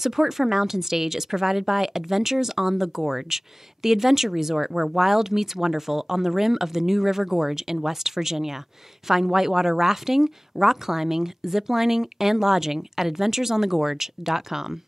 Support for Mountain Stage is provided by Adventures on the Gorge, the adventure resort where wild meets wonderful on the rim of the New River Gorge in West Virginia. Find whitewater rafting, rock climbing, ziplining, and lodging at adventuresonthegorge.com.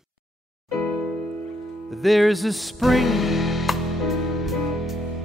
There's a spring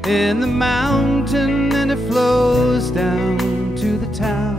in the mountain and it flows down to the town.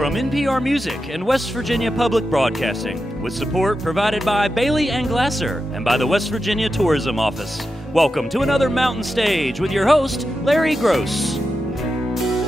From NPR Music and West Virginia Public Broadcasting, with support provided by Bailey and Glasser and by the West Virginia Tourism Office. Welcome to another Mountain Stage with your host, Larry Groce.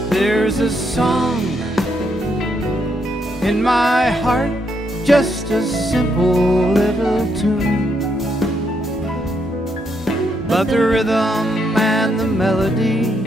There's a song in my heart, just a simple little tune. But the rhythm and the melody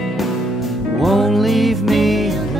won't leave me.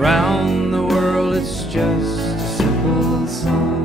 Around the world, it's just a simple song.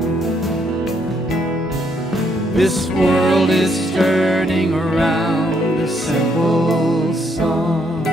This world is turning around a simple song.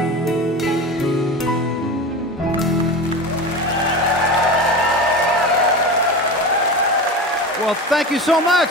Well, thank you so much.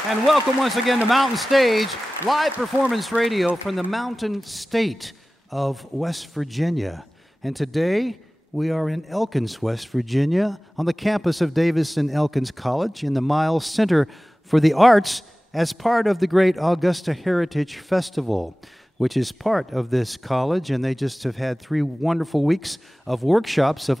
And welcome once again to Mountain Stage, live performance radio from the Mountain State of West Virginia. And today we are in Elkins, West Virginia, on the campus of Davis and Elkins College in the Myles Center for the Arts as part of the great Augusta Heritage Festival, which is part of this college. And they just have had three wonderful weeks of workshops of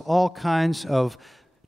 all kinds of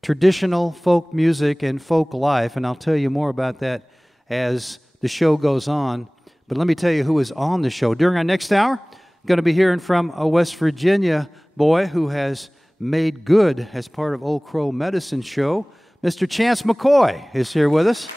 traditional folk music and folk life. And I'll tell you more about that as the show goes on. But let me tell you who is on the show. During our next hour, going to be hearing from a West Virginia boy who has made good as part of Old Crow Medicine Show. Mr. Chance McCoy is here with us.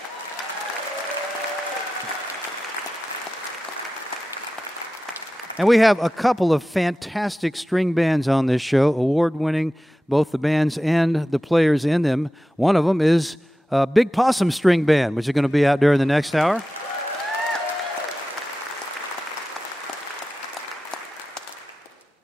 And we have a couple of fantastic string bands on this show, award winning, both the bands and the players in them. One of them is uh, Big Possum String Band, which is going to be out during the next hour.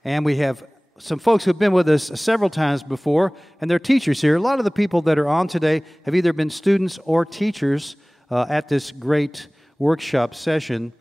And we have some folks who've been with us several times before, and they're teachers here. A lot of the people that are on today have either been students or teachers uh, at this great workshop session.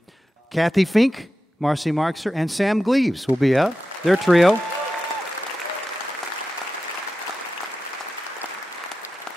Cathy Fink, Marcy Marxer, and Sam Gleaves will be out. Their trio.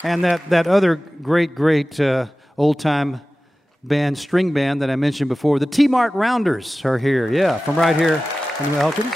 And that, that other great, great uh, old time band, string band that I mentioned before, the T Mart Rounders are here. Yeah, from right here in Elkins.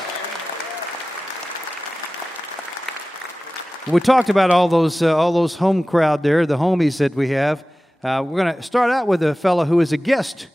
We talked about all those, uh, all those home crowd there, the homies that we have. Uh, we're going to start out with a fellow who is a guest,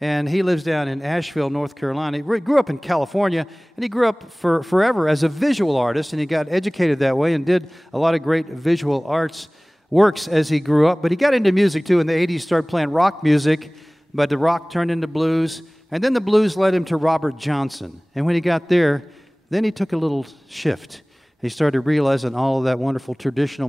and he lives down in Asheville, North Carolina. He grew up in California, and he grew up for forever as a visual artist, and he got educated that way and did a lot of great visual arts works as he grew up. But he got into music too. In the 80s, started playing rock music, but the rock turned into blues, and then the blues led him to Robert Johnson. And when he got there, then he took a little shift he started realizing all of that wonderful traditional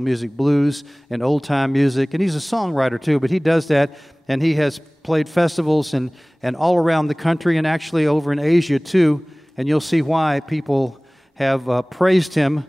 music, blues and old time music. And he's a songwriter too, but he does that. And he has played festivals and, and all around the country and actually over in Asia too. And you'll see why people have uh, praised him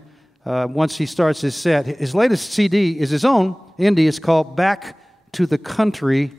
uh, once he starts his set. His latest CD is his own indie. It's called Back to the Country.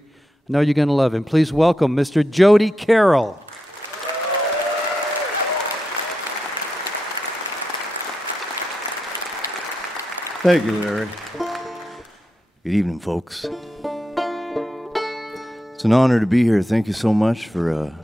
I know you're going to love him. Please welcome Mr. Jody Carroll. Thank you, Larry. Good evening, folks. It's an honor to be here. Thank you so much for uh,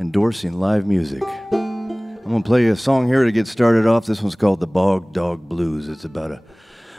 endorsing live music. I'm going to play a song here to get started off. This one's called The Bog Dog Blues. It's about a,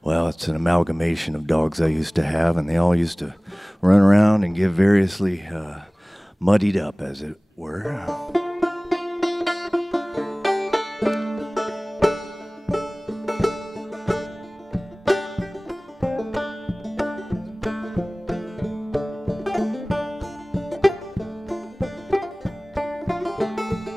well, it's an amalgamation of dogs I used to have, and they all used to run around and get variously uh, muddied up, as it were.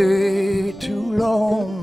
way too long.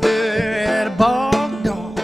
That bog dog,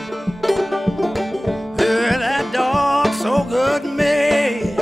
that dog so good to me.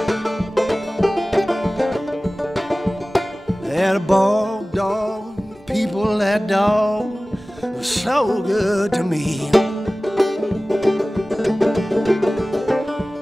That bog dog, people, that dog so good to me.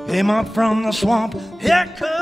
Came up from the swamp, here comes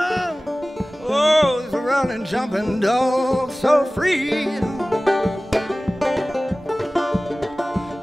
down and jumping dog so free.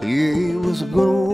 Yeah, it was a good old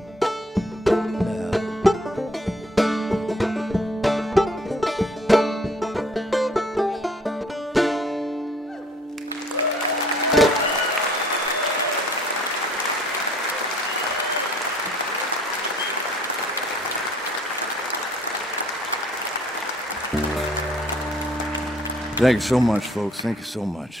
Thank you so much, folks. Thank you so much.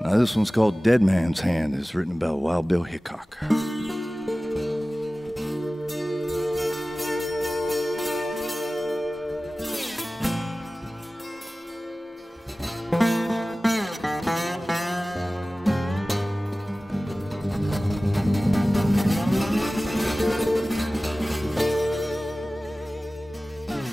Now, this one's called Dead Man's Hand. It's written by Wild Bill Hickok.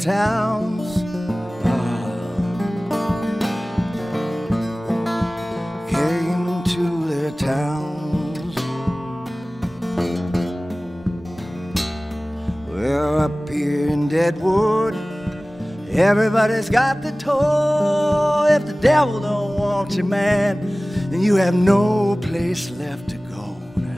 Into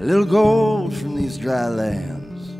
a little gold from these dry lands.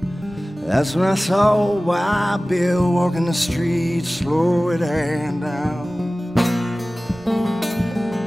That's when I saw Wild Bill walking the streets, slow it hand down.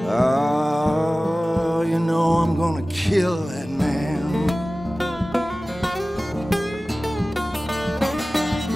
Oh, you know I'm gonna kill that man.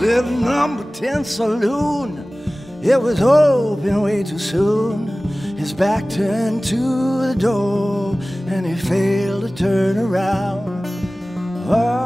Little number 10 saloon, it was open way too soon. His back turned to the door, and he failed to turn around. Oh,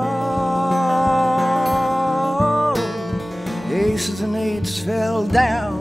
aces and eights fell down.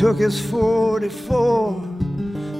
Took his 44,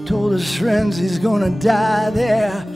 told his friends he's gonna die there.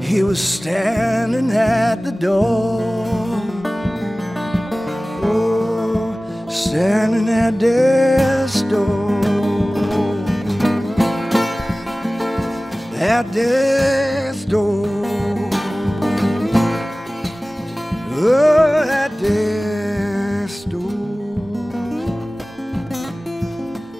He was standing at the door. Oh, standing at death's door. At death's door. Oh, at death's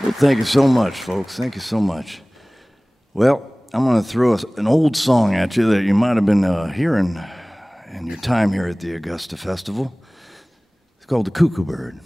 Well, thank you so much, folks. Thank you so much. Well, I'm going to throw an old song at you that you might have been uh, hearing in your time here at the Augusta Festival. It's called The Cuckoo Bird.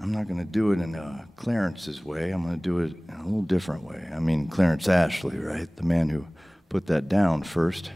I'm not going to do it in uh, Clarence's way. I'm going to do it in a little different way. I mean, Clarence Ashley, right? The man who put that down first.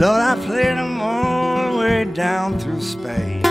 Lord, I played them all the way down through Spain.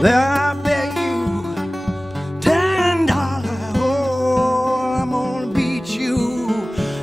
Well, I bet you ten dollars. Oh, I'm gonna beat you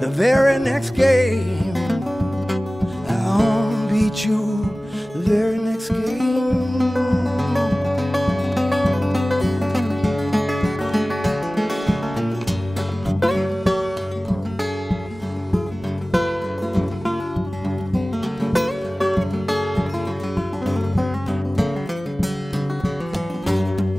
the very next game.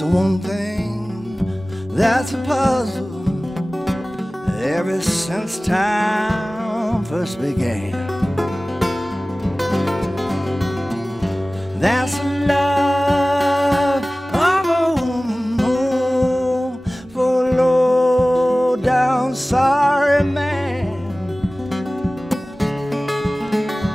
Well, there's one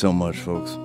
so much, folks.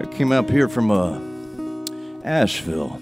I came up here from uh, Asheville.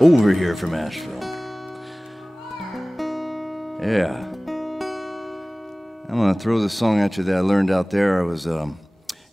Over here from Asheville. Yeah. I'm going to throw this song at you that I learned out there. I was um,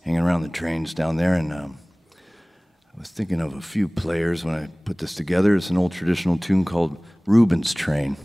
hanging around the trains down there, and um, I was thinking of a few players when I put this together. It's an old traditional tune called Reuben's Train.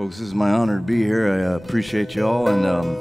Folks, this is my honor to be here. I uh, appreciate you all, and um,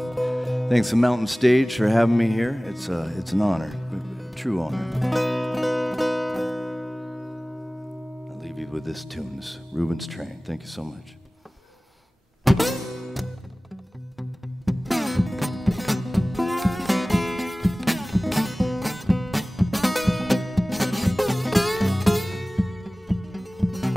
thanks to Mountain Stage for having me here. It's, uh, it's an honor, a true honor. I'll leave you with this tune, this Reuben's Train. Thank you so much.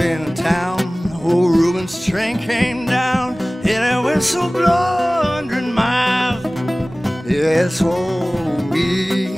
In town. Old Reuben's train came down. Hit a whistle blow a hundred miles. Yes, oh me,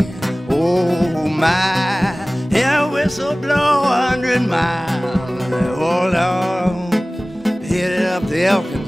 oh my. A whistle blow a hundred miles. Oh Lord, hit it up the Elkins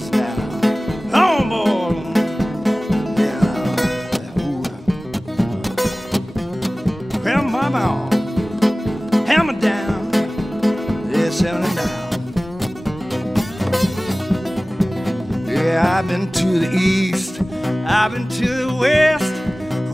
I've been to the east, I've been to the west.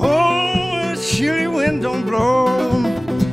Oh, the chilly wind don't blow.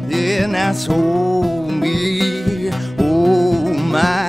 Yeah, that's oh me, oh my.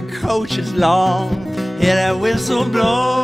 Coaches long, hear that whistle blow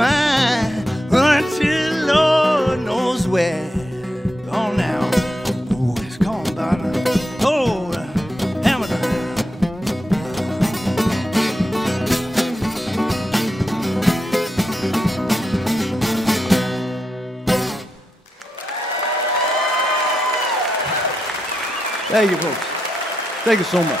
so much.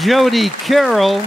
Jody Carroll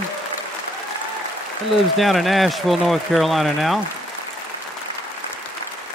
lives down in Asheville, North Carolina now.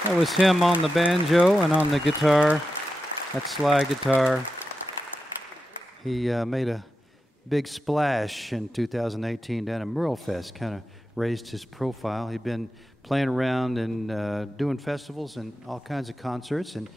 That was him on the banjo and on the guitar, that slide guitar. He uh, made a big splash in 2018 down at Merle Fest, kind of raised his profile. He'd been playing around and uh, doing festivals and all kinds of concerts and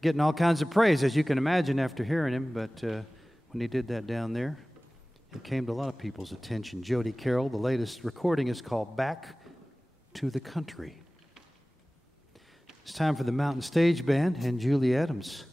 getting all kinds of praise, as you can imagine after hearing him. But uh, when he did that down there, it came to a lot of people's attention. Jody Carroll, the latest recording is called Back to the Country. It's time for the Mountain Stage Band and Julie Adams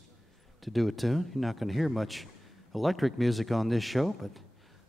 to do a tune. You're not going to hear much electric music on this show, but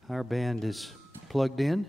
our band is plugged in.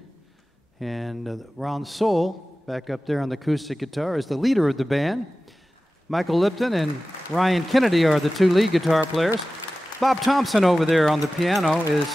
And uh, Ron Sowell, back up there on the acoustic guitar, is the leader of the band. Michael Lipton and Ryan Kennedy are the two lead guitar players. Bob Thompson over there on the piano is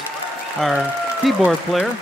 our keyboard player.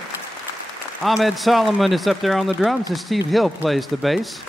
Ammed Solomon is up there on the drums, and Steve Hill plays the bass.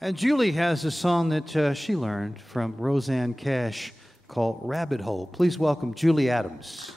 And Julie has a song that uh, she learned from Rosanne Cash called Rabbit Hole. Please welcome Julie Adams.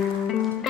Música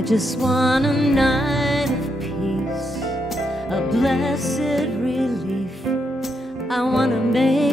I just want a night of peace, a blessed relief. I want to make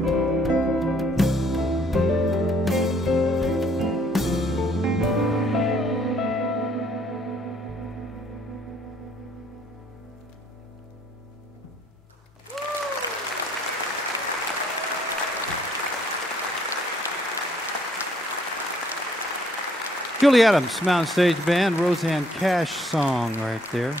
Julie Adams, Mountain Stage Band, Rosanne Cash song right there.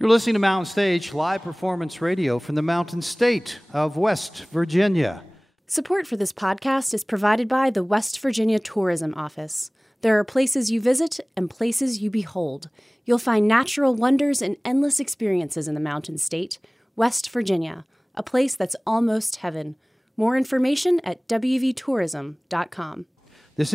You're listening to Mountain Stage live performance radio from the Mountain State of West Virginia. Support for this podcast is provided by the West Virginia Tourism Office. There are places you visit and places you behold. You'll find natural wonders and endless experiences in the Mountain State, West Virginia, a place that's almost heaven. More information at wvtourism.com. This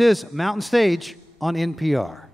is Mountain Stage on NPR.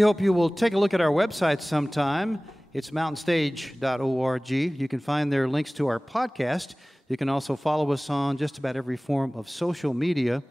We hope you will take a look at our website sometime. It's mountainstage.org. You can find there links to our podcast. You can also follow us on just about every form of social media.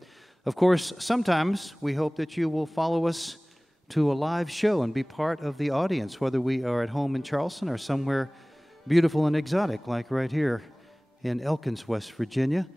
Of course, sometimes we hope that you will follow us to a live show and be part of the audience, whether we are at home in Charleston or somewhere beautiful and exotic, like right here in Elkins, West Virginia.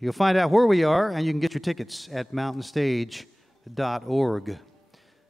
You'll find out where we are, and you can get your tickets at mountainstage.org.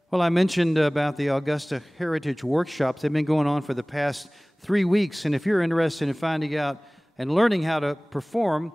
Well, I mentioned about the Augusta Heritage Workshops. They've been going on for the past three weeks. And if you're interested in finding out and learning how to perform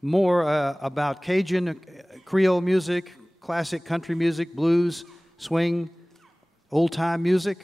more uh, about Cajun, uh, Creole music, classic country music, blues, swing, old time music,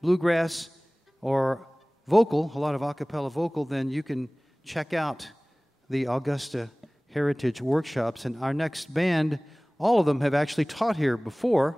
bluegrass, or vocal, a lot of a cappella vocal, then you can check out the Augusta Heritage Workshops. And our next band, all of them have actually taught here before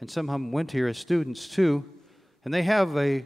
and some of them went here as students too. And they have a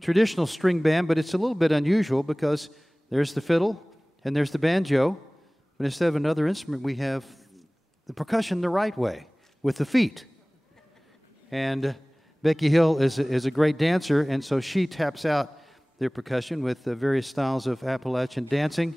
traditional string band, but it's a little bit unusual because there's the fiddle and there's the banjo, but instead of another instrument, we have the percussion the right way with the feet. And Becky Hill is a, is a great dancer, and so she taps out their percussion with the various styles of Appalachian dancing.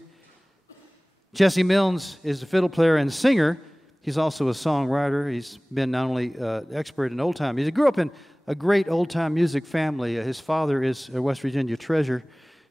Jesse Milnes is a fiddle player and singer, He's also a songwriter. He's been not only uh, expert in old time music, he grew up in a great old time music family. Uh, his father is a West Virginia treasure,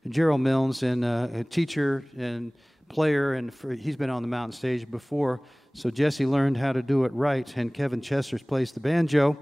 Gerald Milnes, and uh, a teacher and player, and for, he's been on the mountain stage before. So Jesse learned how to do it right, and Kevin Chesters plays the banjo.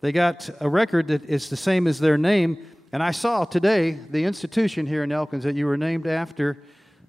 They got a record that is the same as their name, and I saw today the institution here in Elkins that you were named after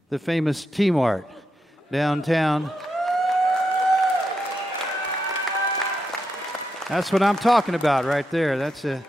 the famous T Mart downtown. That's what I'm talking about right there. That's a,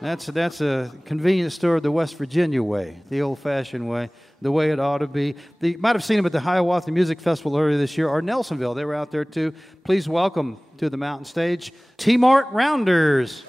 that's a, that's a convenience store the West Virginia way, the old-fashioned way, the way it ought to be. The, you might have seen them at the Hiawatha Music Festival earlier this year, or Nelsonville. They were out there too. Please welcome to the mountain stage T Mart Rounders.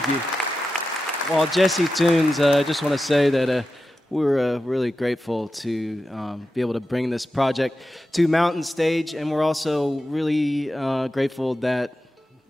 Thank you. Well, Jesse Tunes, uh, I just want to say that uh, we're uh, really grateful to um, be able to bring this project to Mountain Stage, and we're also really uh, grateful that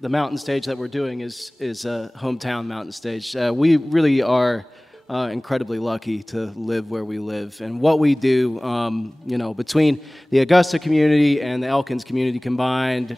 the Mountain Stage that we're doing is is a hometown Mountain Stage. Uh, we really are. Uh, incredibly lucky to live where we live. And what we do, um, you know, between the Augusta community and the Elkins community combined,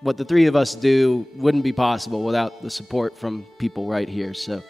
what the three of us do wouldn't be possible without the support from people right here. So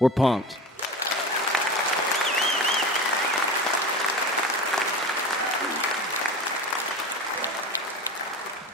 we're pumped.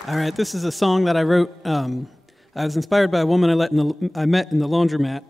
All right, this is a song that I wrote. Um, I was inspired by a woman I, the, I met in the laundromat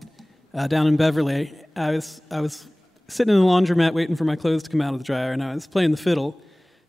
uh, down in Beverly. I was, I was sitting in the laundromat waiting for my clothes to come out of the dryer, and I was playing the fiddle,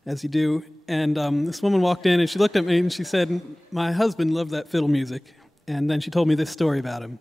as you do. And um, this woman walked in and she looked at me and she said, My husband loved that fiddle music. And then she told me this story about him.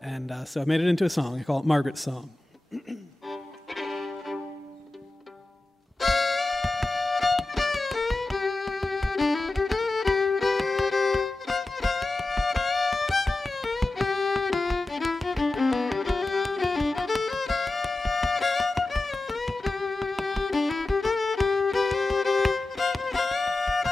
And uh, so I made it into a song. I call it Margaret's Song.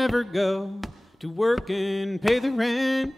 never go to work and pay the rent.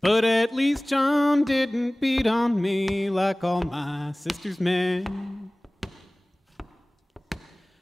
But at least John didn't beat on me like all my sister's men.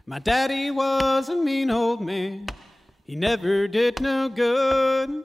My daddy was a mean old man. He never did no good.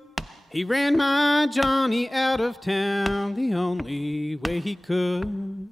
He ran my Johnny out of town the only way he could.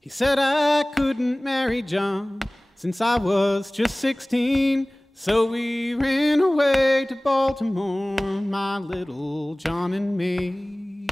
He said I couldn't marry John since I was just 16. So we ran away to Baltimore, my little John and me.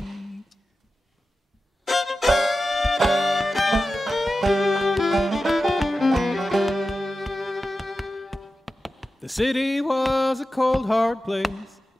The city was a cold, hard place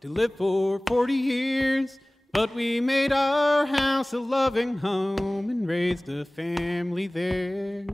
to live for 40 years. But we made our house a loving home and raised a family there.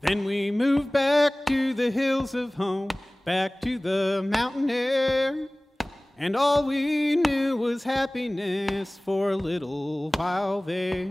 Then we moved back to the hills of home, back to the mountain air. And all we knew was happiness for a little while there.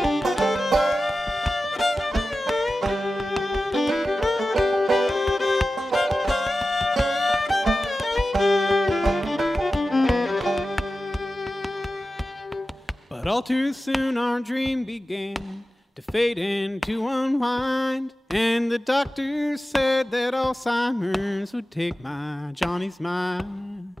Too soon our dream began to fade and to unwind. And the doctor said that Alzheimer's would take my Johnny's mind.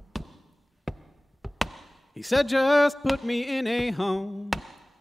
He said, just put me in a home.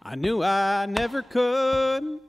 I knew I never could.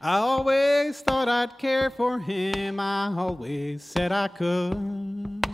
I always thought I'd care for him. I always said I could.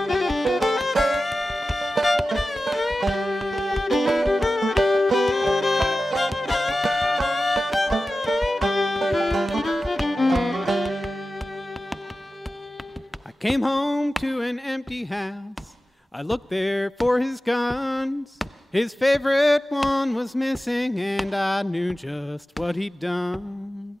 Came home to an empty house. I looked there for his guns. His favorite one was missing, and I knew just what he'd done.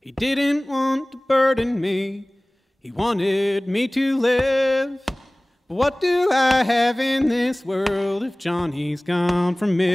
He didn't want to burden me, he wanted me to live. But what do I have in this world if Johnny's gone from me?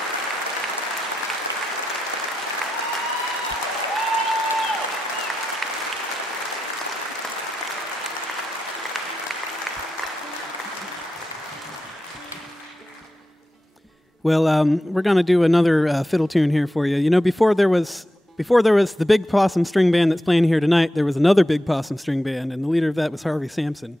Um, we're going to do another uh, fiddle tune here for you. You know, before there was before there was the Big Possum String Band that's playing here tonight, there was another Big Possum String Band, and the leader of that was Harvey Sampson.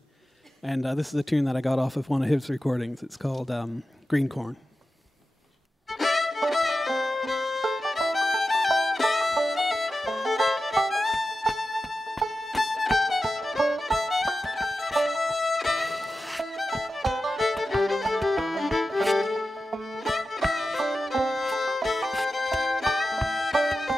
And uh, this is a tune that I got off of one of his recordings. It's called um, Green Corn.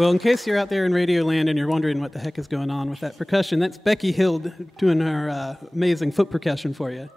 Well, in case you're out there in Radio Land and you're wondering what the heck is going on with that percussion, that's Becky Hill doing her uh, amazing foot percussion for you.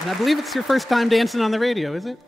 And I believe it's your first time dancing on the radio, is it?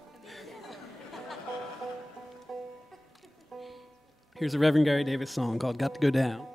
Here's a Reverend Gary Davis song called Got to Go Down.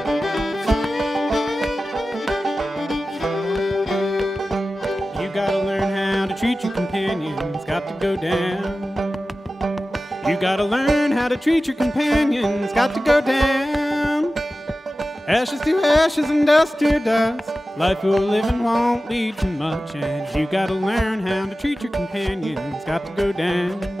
To dust. Life you're living won't lead to much, and you gotta learn how to treat your companions, got to go down.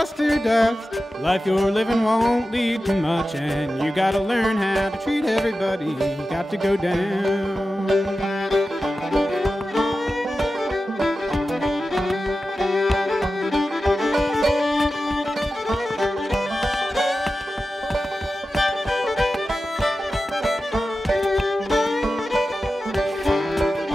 Dust to dust. Life you're living won't lead to much, and you gotta learn how to treat everybody. You got to go down.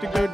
To go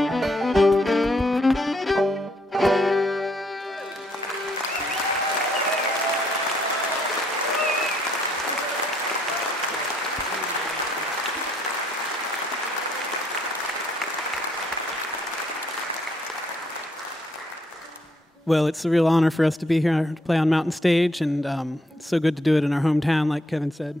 for us to be here to play on Mountain Stage, and um, it's so good to do it in our hometown, like Kevin said.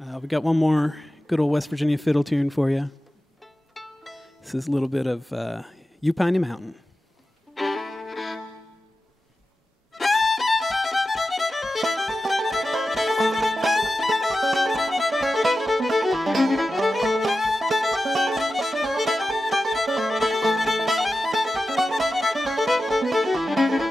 Uh, we got one more good old West Virginia fiddle tune for you. This is a little bit of uh, Yew Piney Mountain.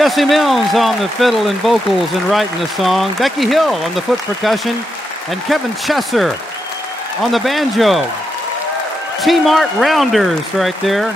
Jesse Milnes on the fiddle and vocals and writing the song. Becky Hill on the foot percussion. And Kevin Chesser on the banjo. T Mart Rounders right there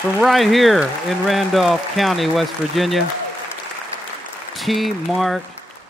from right here in Randolph County, West Virginia. T Mart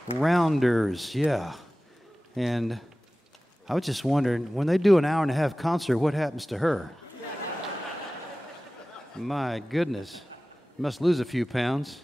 Rounders, yeah. And I was just wondering when they do an hour and a half concert, what happens to her? My goodness. Must lose a few pounds.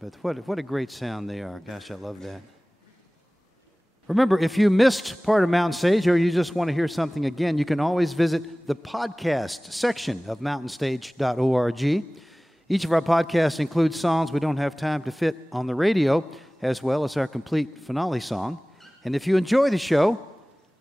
But what, what a great sound they are. Gosh, I love that. Remember, if you missed part of Mountain Stage or you just want to hear something again, you can always visit the podcast section of mountainstage.org. Each of our podcasts includes songs we don't have time to fit on the radio, as well as our complete finale song. And if you enjoy the show,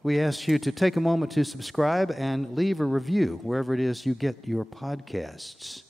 we ask you to take a moment to subscribe and leave a review wherever it is you get your podcasts.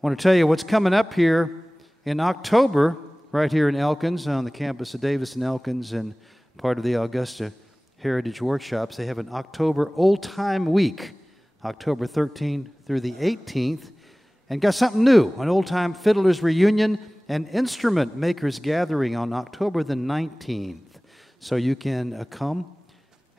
I want to tell you what's coming up here in October, right here in Elkins, on the campus of Davis and Elkins, and part of the Augusta Heritage Workshops. They have an October Old Time Week, October 13th through the 18th, and got something new an Old Time Fiddlers Reunion and Instrument Makers Gathering on October the 19th. So you can uh, come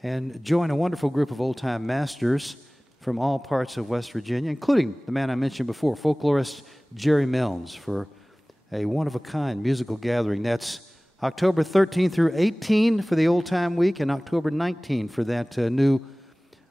and join a wonderful group of old time masters from all parts of West Virginia, including the man I mentioned before, folklorist Jerry Milnes, for a one of a kind musical gathering. That's October 13 through 18 for the Old Time Week, and October 19 for that uh, new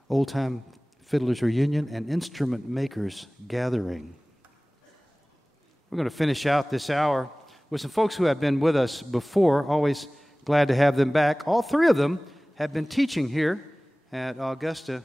Old Time Fiddlers Reunion and Instrument Makers Gathering. We're going to finish out this hour with some folks who have been with us before. Always glad to have them back. All three of them have been teaching here at Augusta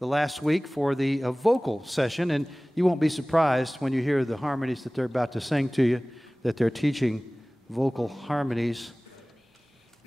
the last week for the uh, vocal session, and you won't be surprised when you hear the harmonies that they're about to sing to you that they're teaching vocal harmonies.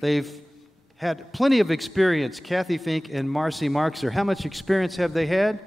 They've had plenty of experience, Cathy Fink and Marcy Marxer. How much experience have they had?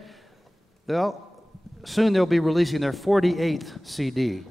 Well, soon they'll be releasing their 48th CD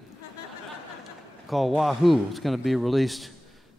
called Wahoo. It's going to be released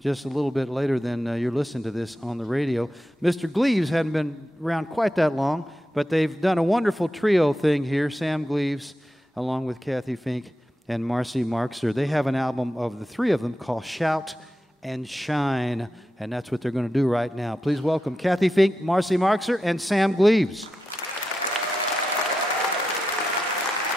just a little bit later than uh, you're listening to this on the radio. Mr. Gleaves hadn't been around quite that long, but they've done a wonderful trio thing here. Sam Gleaves, along with Cathy Fink, and Marcy Marxer. They have an album of the three of them called Shout and Shine, and that's what they're going to do right now. Please welcome Cathy Fink, Marcy Marxer, and Sam Gleaves.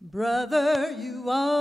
Brother, you ought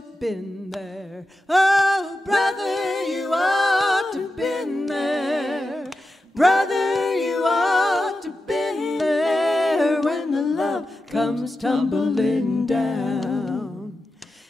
to been there. Oh, brother, you ought to been there. Brother, you ought to been there when the love comes tumbling down.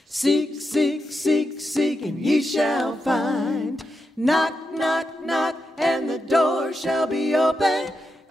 Seek, seek, seek, seek, and ye shall find. Knock, knock, knock, and the door shall be open.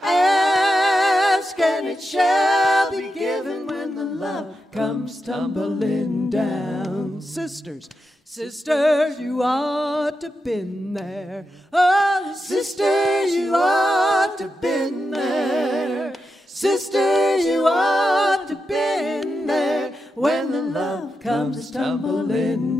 Ask, and it shall be given when the love comes tumbling down. Sisters, sisters, you ought to been there. Oh, sisters, you ought to been there. Sisters, you ought to been there when the love comes tumbling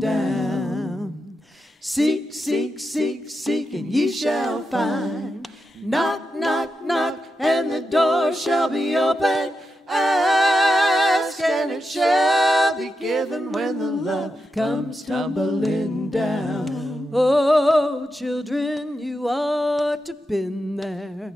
down. Seek, seek, seek, seek, and ye shall find. Knock, knock, knock, and the door shall be open. Ask, and it shall be given when the love comes tumbling down. Oh, children, you ought to been there.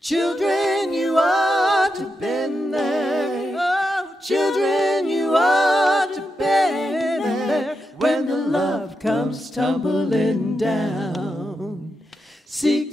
Children, you ought to been there. Oh, children, you ought to been there when the love comes tumbling down. Seek,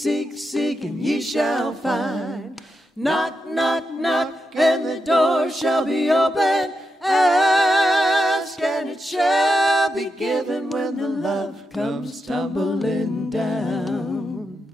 seek, seek, and ye shall find. Knock, knock, knock, and the door shall be open. Ask, and it shall be given when the love comes tumbling down.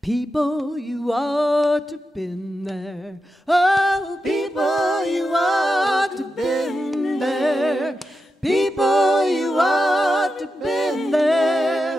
People, you ought to been there. Oh, people, you ought to been there. People, you ought to been there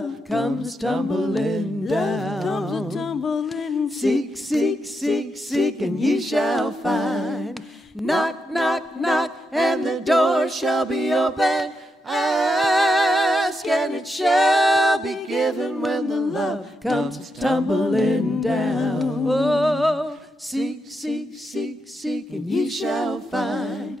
comes tumbling down. Comes tumbling. Seek, seek, seek, seek, and ye shall find. Knock, knock, knock, and the door shall be open. Ask, and it shall be given when the love comes tumbling down. Oh, seek, seek, seek, seek, and ye shall find.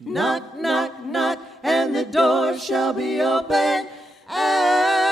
Knock, knock, knock, and the door shall be open. Ask,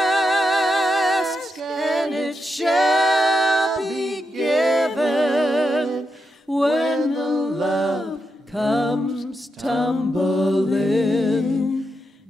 comes tumbling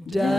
down.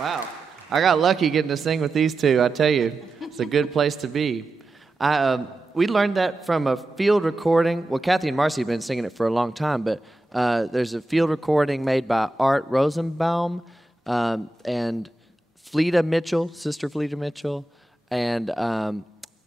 Wow. I got lucky getting to sing with these two, I tell you. It's a good place to be. I, uh, we learned that from a field recording. Well, Cathy and Marcy have been singing it for a long time, but uh, there's a field recording made by Art Rosenbaum um, and Fleta Mitchell, Sister Fleta Mitchell, and um,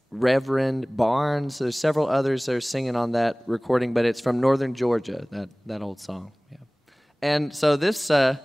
Reverend Barnes. There's several others that are singing on that recording, but it's from Northern Georgia. That that old song. Yeah. And so this uh,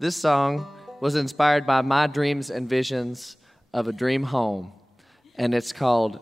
this song was inspired by my dreams and visions of a dream home, and it's called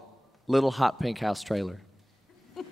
Little Hot Pink House Trailer.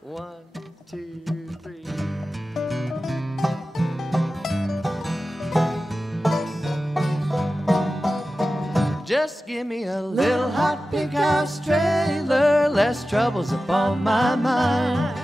One, two, three. Just give me a little hot pink house trailer, less troubles upon my mind.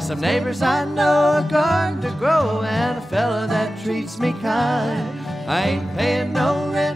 Some neighbors I know a garden to grow and a fella that treats me kind. I ain't paying no rent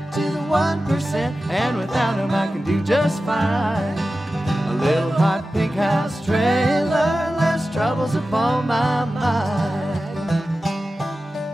to the one percent, and without him I can do just fine. A little hot pink house trailer, less troubles upon my mind.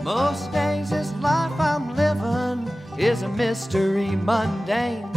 Most days this life I'm living is a mystery mundane.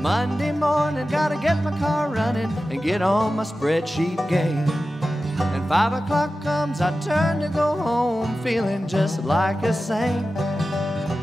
Monday morning, gotta get my car running and get on my spreadsheet game. And five o'clock comes, I turn to go home, feeling just like a saint.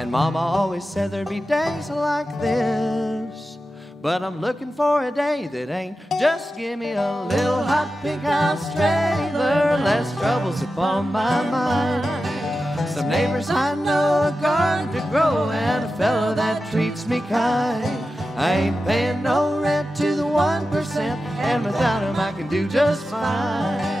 And Mama always said there'd be days like this. But I'm looking for a day that ain't. Just give me a little hot pink house trailer, less troubles upon my mind. Some neighbors I know a garden to grow and a fellow that treats me kind. I ain't paying no rent to the one percent, and without him I can do just fine.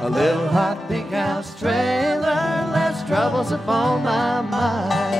A little hot pink house trailer, less troubles upon my mind.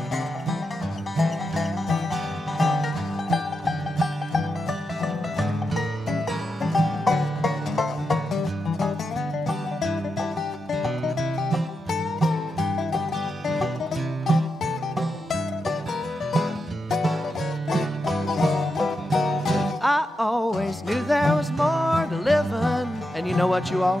You know what, you all?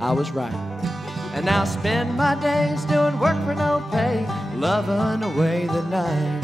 I was right. And now spend my days doing work for no pay, loving away the night.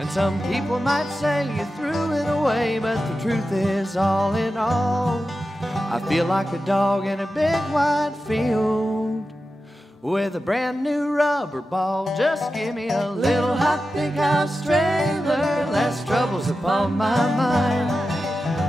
And some people might say you threw it away, but the truth is, all in all, I feel like a dog in a big wide field with a brand new rubber ball. Just give me a little hot pink house trailer, less troubles upon my mind.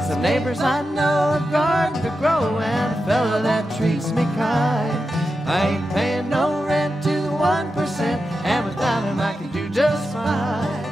Some neighbors I know a garden to grow and a fella that treats me kind. I ain't paying no rent to the one percent, and without him I can do just fine.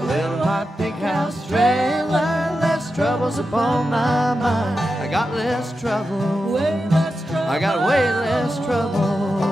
A little hot pink house trailer, less troubles upon my mind. I got less trouble. Way less trouble. I got way less trouble.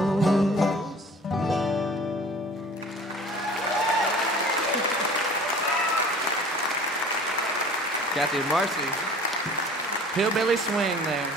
Cathy and Marcy. Hillbilly swing there.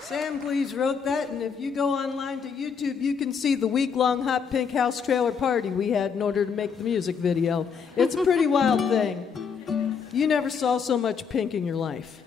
Sam Gleaves wrote that, and if you go online to YouTube, you can see the week long Hot Pink House trailer party we had in order to make the music video. It's a pretty wild thing. You never saw so much pink in your life.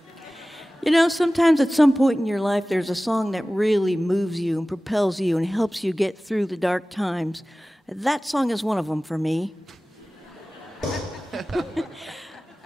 You know, sometimes at some point in your life, there's a song that really moves you and propels you and helps you get through the dark times. That song is one of them for me.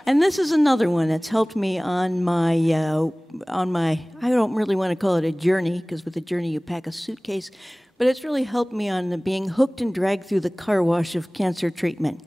And this is another one that's helped me on my uh, on my I don't really want to call it a journey because with a journey you pack a suitcase, but it's really helped me on the being hooked and dragged through the car wash of cancer treatment.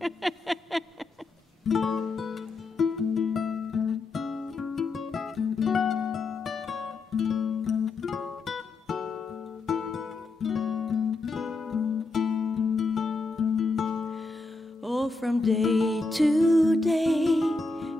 from day to day,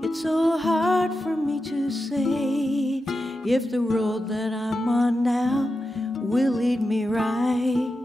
it's so hard for me to say if the road that I'm on now will lead me right.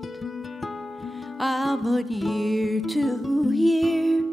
Ah, but year to year,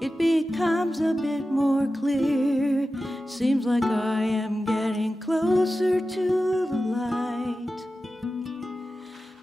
it becomes a bit more clear. Seems like I am getting closer to the light.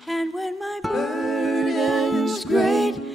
And when my burden's great,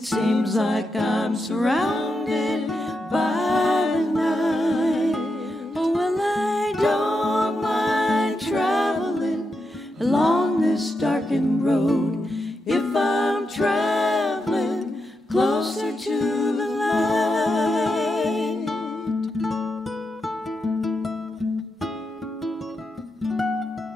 it seems like I'm surrounded by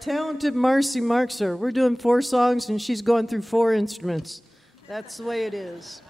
talented Marcy Marxer. We're doing four songs and she's going through four instruments. That's the way it is.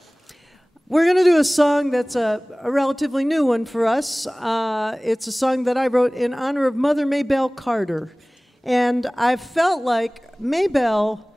We're going to do a song that's a, a relatively new one for us. Uh, it's a song that I wrote in honor of Mother Maybelle Carter. And I felt like Maybelle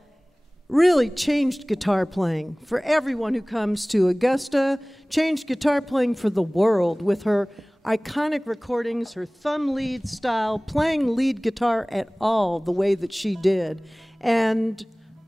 really changed guitar playing for everyone who comes to Augusta, changed guitar playing for the world with her iconic recordings, her thumb lead style, playing lead guitar at all the way that she did. And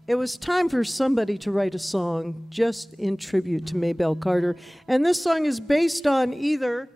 it was time for somebody to write a song just in tribute to Maybelle Carter. And this song is based on either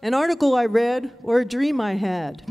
an article I read or a dream I had.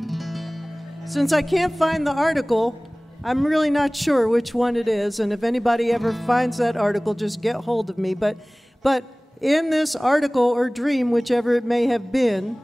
Since I can't find the article, I'm really not sure which one it is. And if anybody ever finds that article, just get hold of me. But, but in this article or dream, whichever it may have been,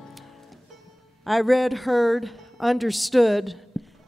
I read, heard, understood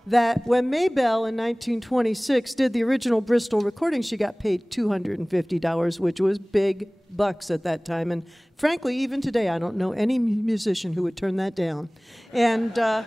that when Maybelle in 1926 did the original Bristol recording, she got paid $250, which was big bucks at that time. And frankly, even today, I don't know any musician who would turn that down. And uh,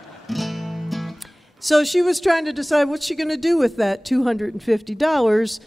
so she was trying to decide what's she going to do with that $250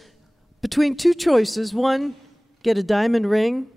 between two choices one, get a diamond ring,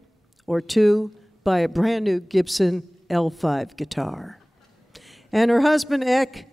or two, buy a brand new Gibson L5 guitar. And her husband, Eck,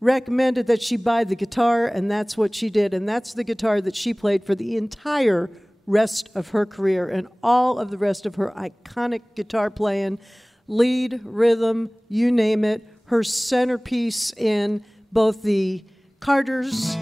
recommended that she buy the guitar, and that's what she did. And that's the guitar that she played for the entire rest of her career and all of the rest of her iconic guitar playing, lead, rhythm, you name it. Her centerpiece in both the Carter's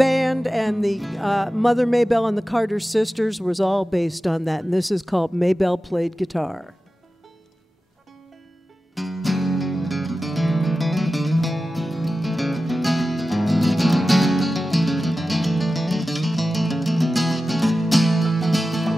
band and the uh, Mother Maybelle and the Carter sisters was all based on that. And this is called Maybelle Played Guitar.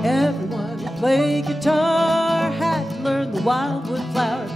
Everyone who played guitar had to learn the wildwood flower.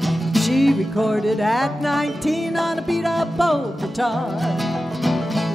She recorded at 19 on a beat up old guitar.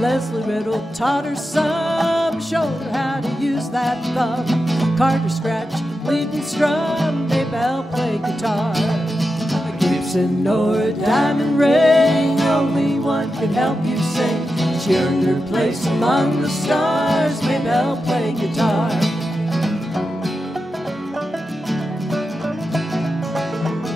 Lesley Riddle taught her some, showed her how to use that thumb. Carter scratch, lead and strum, Maybelle played guitar. A Gibson or a diamond ring, only one could help you sing. She earned her place among the stars, Maybelle played guitar.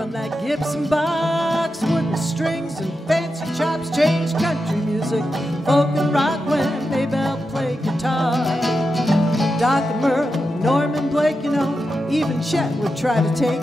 From that Gibson box, wooden strings and fancy chops change country music, folk and rock when Maybelle played guitar. Doc and Merle, Norman Blake, you know, even Chet would try to take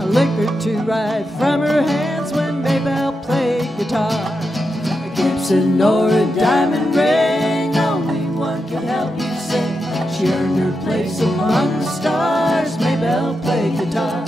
a lick or two right from her hands when Maybelle played guitar. A Gibson or a diamond ring, only one could help you sing. She earned her place among the stars. Maybelle played guitar.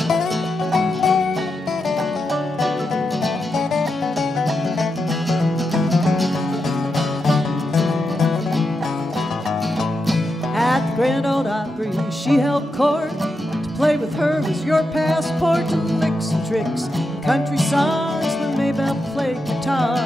She held court. To play with her was your passport to licks and tricks. Country songs when Maybelle played guitar.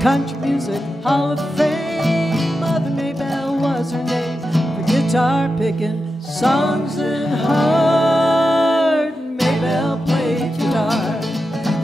Country Music Hall of Fame, Mother Maybelle was her name. For guitar picking, songs and hard. Maybelle played guitar.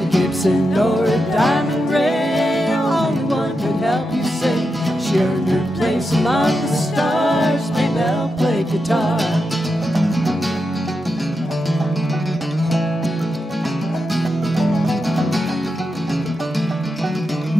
The Gibson or a diamond ring, only one could help you sing. She earned her place among the stars. Maybelle play guitar.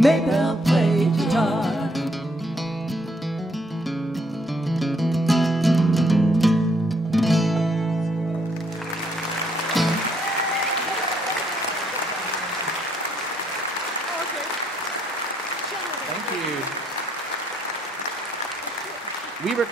Played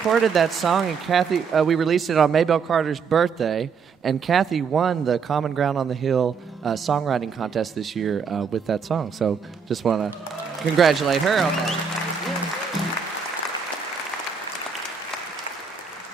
recorded that song, and Cathy, uh, we released it on Maybelle Carter's birthday, and Cathy won the Common Ground on the Hill uh, songwriting contest this year uh, with that song. So just want to congratulate her on that.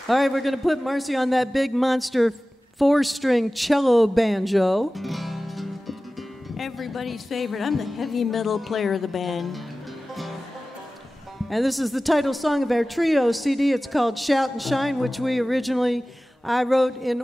All right, we're going to put Marcy on that big monster four string cello banjo. Everybody's favorite. I'm the heavy metal player of the band. And this is the title song of our trio CD. It's called Shout and Shine, which we originally I wrote in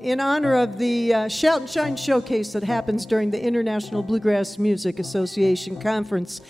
in honor of the uh, Shout and Shine showcase that happens during the International Bluegrass Music Association conference.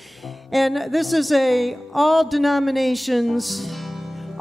And this is a all denominations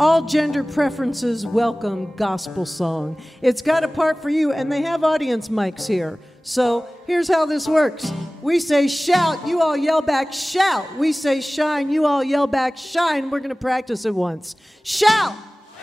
all gender preferences welcome gospel song. It's got a part for you, and they have audience mics here. So here's how this works we say shout, you all yell back shout. We say shine, you all yell back shine. We're going to practice it once. Shout!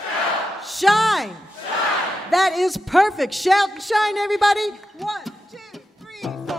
shout. Shine! shine! That is perfect. Shout and shine, everybody. One, two, three, four.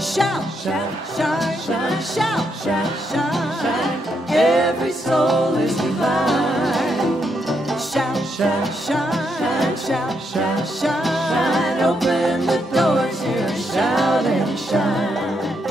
Shout, shout, shine, shout, shout, shine. Every soul is divine. Shout, shout, shine, shout, shine. Open the doors here, shout and shine.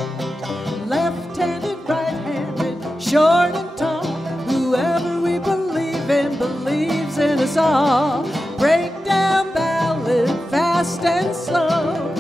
Left-handed, right-handed, short and tall. Whoever we believe in believes in us all. Break down ballad, fast and slow.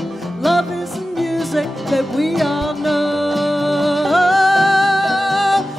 We all know.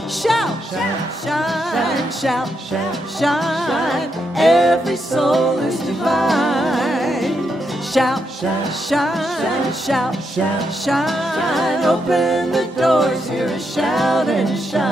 Shout, shout, shine, shout, shout, shine. Every soul is divine. Shout, shout, shine, shout, shout, shine. Open the doors here, and shout and shine.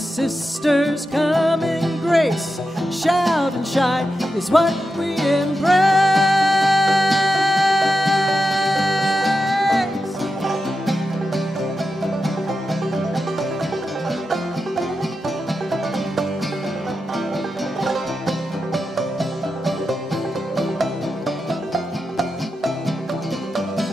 Brothers and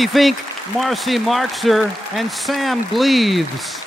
Cathy Fink, Marcy Marxer, and Sam Gleaves.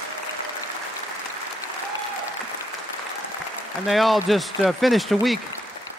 And they all just uh, finished a week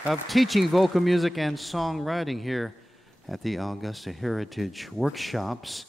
of teaching vocal music and songwriting here at the Augusta Heritage Workshops.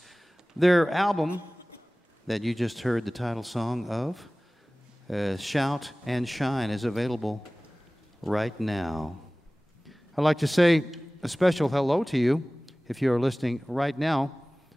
Their album that you just heard the title song of, uh, Shout and Shine, is available right now. I'd like to say a special hello to you if you are listening right now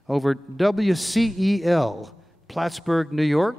over WCEL, Plattsburgh, New York,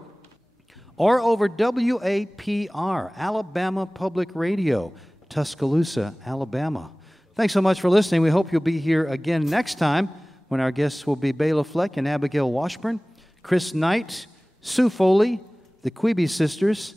or over WAPR, Alabama Public Radio, Tuscaloosa, Alabama. Thanks so much for listening. We hope you'll be here again next time when our guests will be Bela Fleck and Abigail Washburn, Chris Knight, Sue Foley, the Quebe sisters,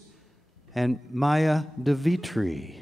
and Maya de Vitry.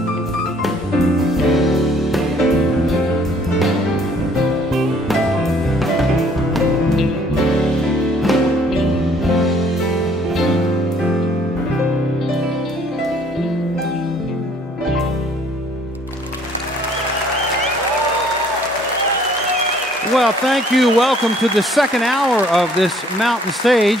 Thank you. Welcome to the second hour of this mountain stage.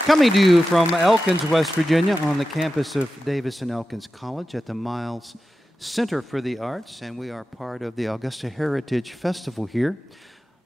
Coming to you from Elkins, West Virginia, on the campus of Davis and Elkins College at the Myles Center for the Arts, and we are part of the Augusta Heritage Festival here.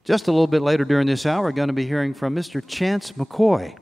Just a little bit later during this hour, we're going to be hearing from Mr. Chance McCoy.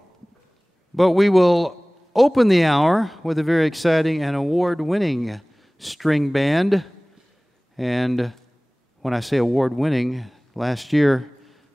But we will open the hour with a very exciting and award winning string band. And when I say award winning, last year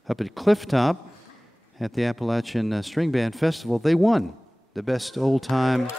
up at Clifftop at the Appalachian uh, String Band Festival, they won the best old time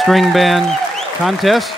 string band contest.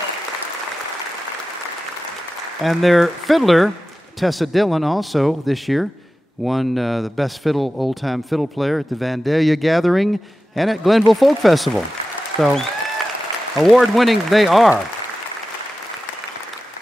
And their fiddler, Tessa Dillon, also this year won uh, the best fiddle, old time fiddle player at the Vandalia Gathering and at Glenville Folk Festival. So, award winning they are.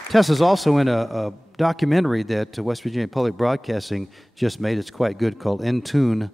Tessa's also in a, a documentary that uh, West Virginia Public Broadcasting just made. It's quite good called In Tune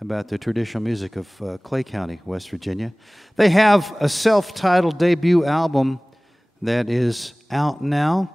about the traditional music of uh, Clay County, West Virginia. They have a self titled debut album that is out now,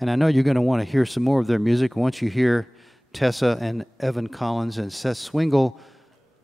and I know you're going to want to hear some more of their music once you hear Tessa and Evan Collins and Seth Swingle.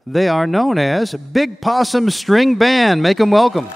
They are known as Big Possum String Band. Make them welcome.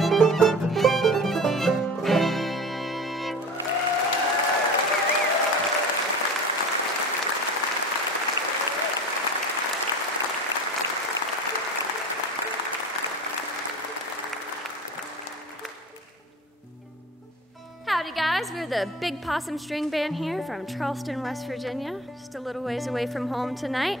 String Band here from Charleston, West Virginia, just a little ways away from home tonight.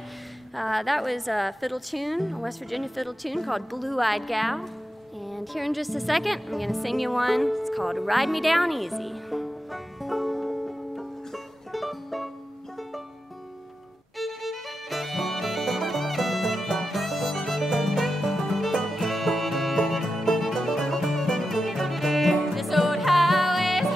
Uh, that was a fiddle tune, a West Virginia fiddle tune called Blue Eyed Gal. And here in just a second, I'm going to sing you one. It's called Ride Me Down Easy.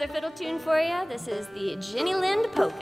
another fiddle tune for you. This is the Jenny Lind polka.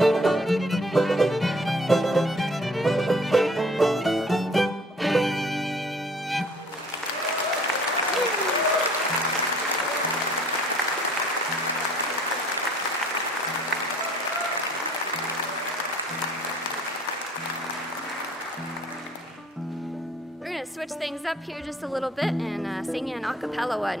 Up here just a little bit and uh, sing you an a cappella one.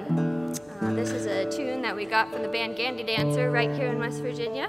Uh, this is a tune that we got from the band Gandy Dancer right here in West Virginia.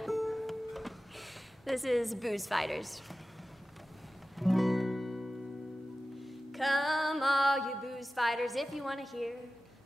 This is Booze Fighters. Come, all you booze fighters, if you want to hear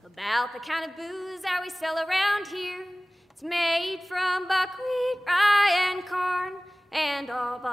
about the kind of booze that we sell around here. It's made from buckwheat,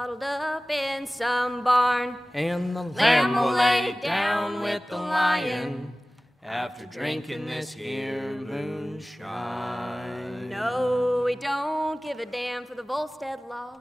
bottled up in some barn. And the Lamb will lay down with the lion after drinking this here moonshine. No, we don't give a damn for the Volstead law.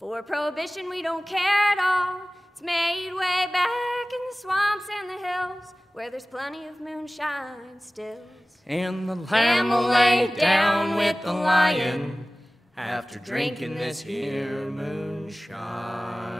For prohibition, we don't care at all. It's made way back in the swamps and the hills where there's plenty of moonshine stills. And the lamb will lay down with the lion after drinking this here moonshine.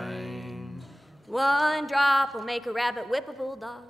One drop will make a rabbit whip a bulldog.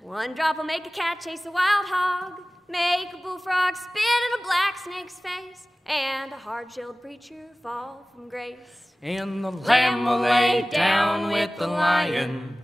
One drop will make a cat chase a wild hog. Make a bullfrog spit in a black snake's face. And a hard-shelled preacher fall from grace. And the lamb will lay down with the lion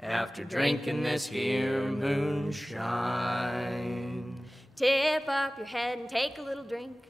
after drinking this here moonshine. Tip up your head and take a little drink.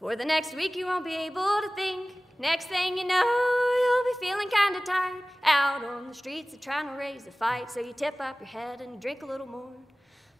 For the next week you won't be able to think. Next thing you know, you'll be feeling kinda tired. Out on the streets of trying to raise a fight. So you tip up your head and drink a little more.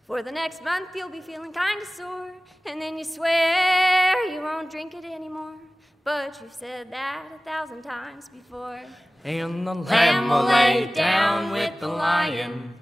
For the next month you'll be feeling kinda sore. And then you swear you won't drink it anymore. But you've said that a thousand times before. And the lamb will lay down with the lion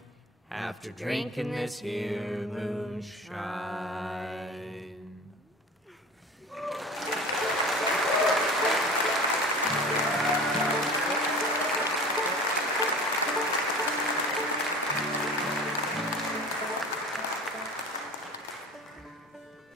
after drinking this here moonshine.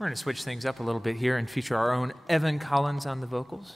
We're going to switch things up a little bit here and feature our own Evan Collins on the vocals,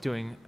doing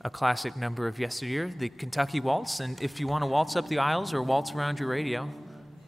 a classic number of yesteryear, the Kentucky Waltz. And if you want to waltz up the aisles or waltz around your radio,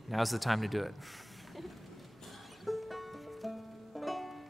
now's the time to do it.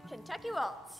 Kentucky Waltz.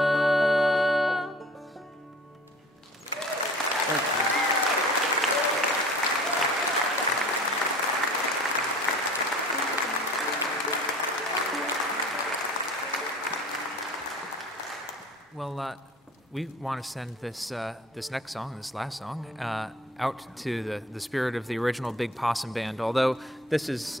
We want to send this, uh, this next song, this last song, uh, out to the, the spirit of the original Big Possum Band. Although this is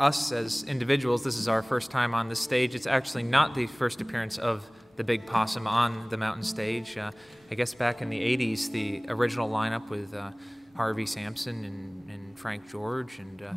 us as individuals, this is our first time on this stage. It's actually not the first appearance of the Big Possum on the mountain stage. Uh, I guess back in the 80s, the original lineup with uh, Harvey Sampson and, and Frank George and uh,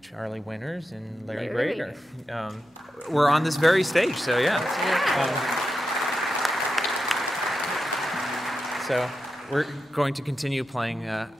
Charlie Winters and Larry, Larry. Brader um, were on this very stage. So, yeah. Um, So we're going to continue playing uh,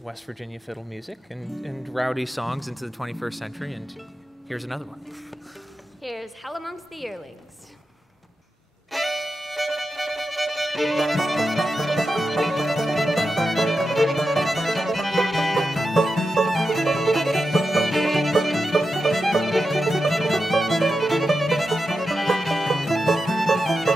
West Virginia fiddle music and, and rowdy songs into the 21st century. And here's another one. Here's Hell Amongst the Yearlings.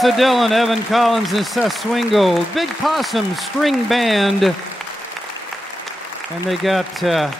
Tessa Dillon, Evan Collins, and Seth Swingold. Big Possum String Band. And they got uh,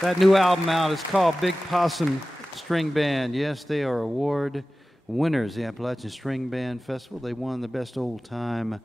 that new album out. It's called Big Possum String Band. Yes, they are award winners, the Appalachian String Band Festival. They won the best old time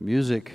music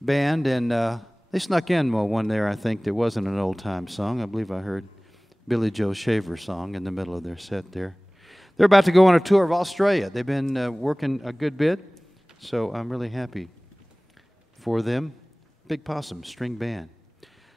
band, and uh, they snuck in one there, I think, that wasn't an old time song. I believe I heard Billy Joe Shaver song in the middle of their set there. They're about to go on a tour of Australia. They've been uh, working a good bit, so I'm really happy for them. Big Possum String Band.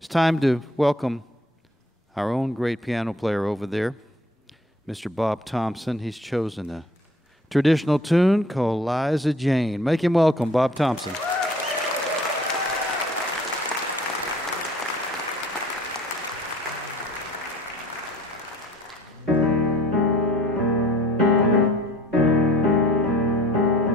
It's time to welcome our own great piano player over there, Mr. Bob Thompson. He's chosen a traditional tune called Liza Jane. Make him welcome, Bob Thompson.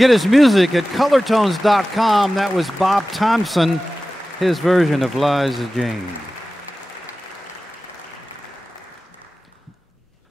Get his music at colortones.com. That was Bob Thompson, his version of Liza Jane.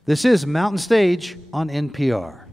This is Mountain Stage on NPR.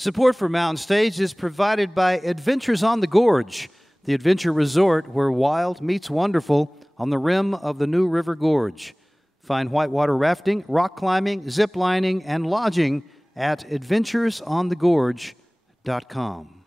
Support for Mountain Stage is provided by Adventures on the Gorge, the adventure resort where wild meets wonderful on the rim of the New River Gorge. Find whitewater rafting, rock climbing, zip lining, and lodging at adventuresonthegorge.com.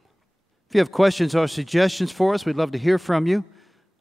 If you have questions or suggestions for us, we'd love to hear from you.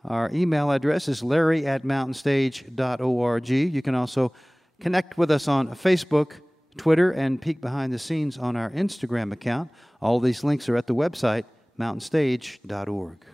Our email address is larry at mountainstage.org. You can also connect with us on Facebook, Twitter, and peek behind the scenes on our Instagram account. All these links are at the website, mountainstage.org.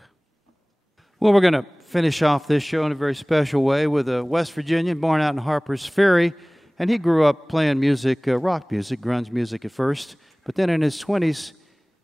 Well, we're going to finish off this show in a very special way with a West Virginian born out in Harper's Ferry. And he grew up playing music, uh, rock music, grunge music at first. But then in his 20s,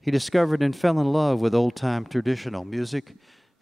he discovered and fell in love with old time traditional music.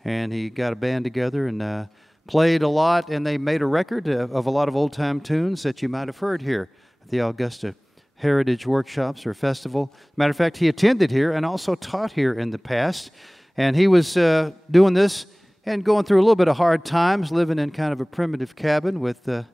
And he got a band together and uh, played a lot. And they made a record of, of a lot of old time tunes that you might have heard here at the Augusta Heritage Workshops or Festival. Matter of fact, he attended here and also taught here in the past. And he was uh, doing this and going through a little bit of hard times, living in kind of a primitive cabin with, uh,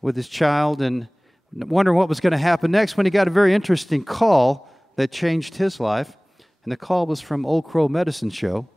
with his child and wondering what was going to happen next when he got a very interesting call that changed his life. And the call was from Old Crow Medicine Show.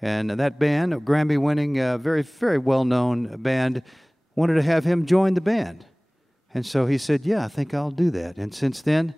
And that band, a Grammy winning, uh, very, very well known band, wanted to have him join the band. And so he said, Yeah, I think I'll do that. And since then,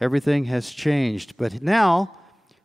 everything has changed. But now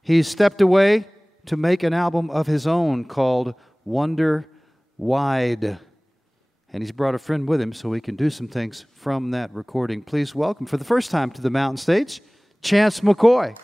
he's stepped away to make an album of his own called Wander Wide. And he's brought a friend with him so we can do some things from that recording. Please welcome for the first time to the mountain stage, Chance McCoy.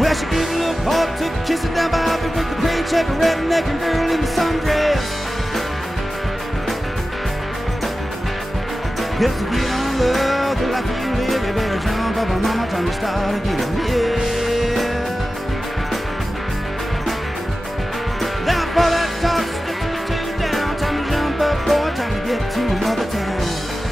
Well, she gave a little paw, took a kiss down by with the paycheck, a redneck and girl in the sundress. Guess if you don't love the life you live, you better jump up on mama, time to start again. Yeah.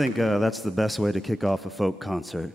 Think uh, that's the best way to kick off a folk concert,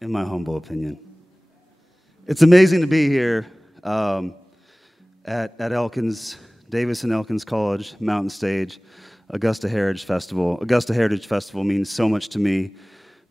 in my humble opinion. It's amazing to be here um, at, at Elkins, Davis and Elkins College, Mountain Stage, Augusta Heritage Festival. Augusta Heritage Festival means so much to me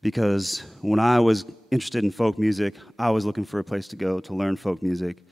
because when I was interested in folk music, I was looking for a place to go to learn folk music.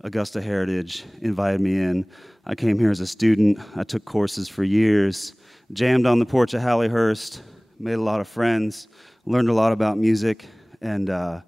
Augusta Heritage invited me in. I came here as a student. I took courses for years, jammed on the porch at Halliehurst, made a lot of friends, learned a lot about music, and uh,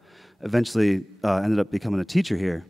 eventually uh, ended up becoming a teacher here.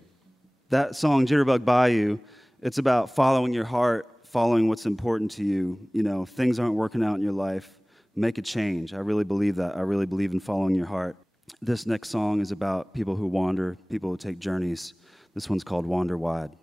That song, Jitterbug Bayou, it's about following your heart, following what's important to you. You know, things aren't working out in your life, make a change. I really believe that. I really believe in following your heart. This next song is about people who wander, people who take journeys. This one's called Wander Wide.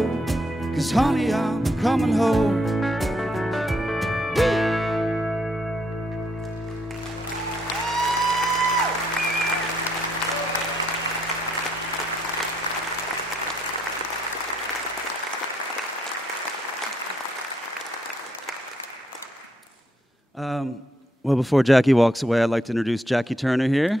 Before Jackie walks away, I'd like to introduce Jackie Turner here.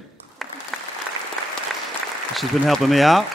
She's been helping me out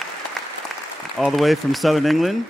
all the way from Southern England.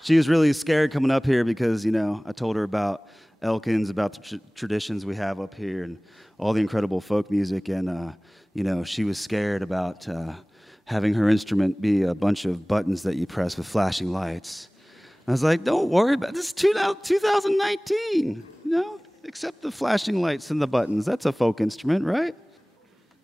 She was really scared coming up here because, you know, I told her about Elkins, about the tr- traditions we have up here, and all the incredible folk music. And, uh, you know, she was scared about uh, having her instrument be a bunch of buttons that you press with flashing lights. I was like, don't worry about it. this. Is 2019, you know? Except the flashing lights and the buttons. That's a folk instrument, right?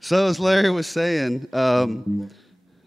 So, as Larry was saying, um,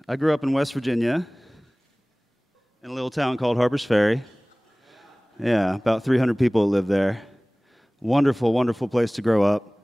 I grew up in West Virginia in a little town called Harper's Ferry. Yeah, about 300 people live there. Wonderful, wonderful place to grow up.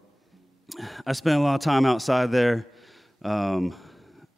I spent a lot of time outside there. Um,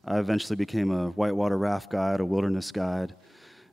I eventually became a whitewater raft guide, a wilderness guide,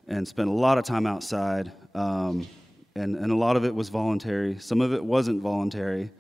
and spent a lot of time outside. Um, and, and a lot of it was voluntary. Some of it wasn't voluntary.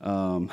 Um,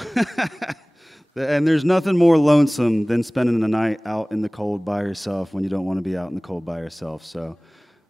and there's nothing more lonesome than spending a night out in the cold by yourself when you don't want to be out in the cold by yourself. So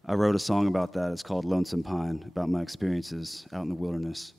I wrote a song about that. It's called Lonesome Pine, about my experiences out in the wilderness.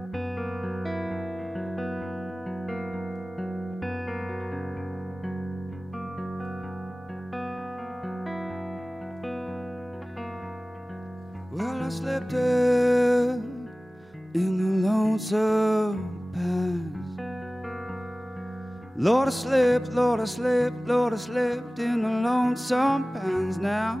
Lord, I slept, Lord, I slept in the lonesome pines now.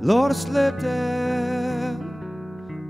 Lord, I slept there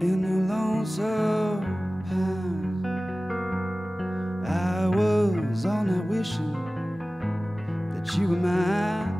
in the lonesome pines. I was all night wishing that you were mine.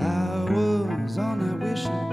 I was all night wishing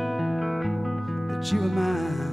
that you were mine.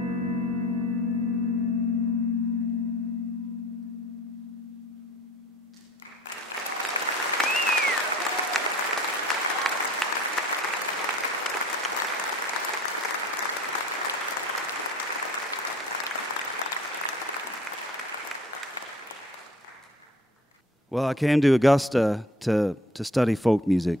I came to Augusta to, to study folk music,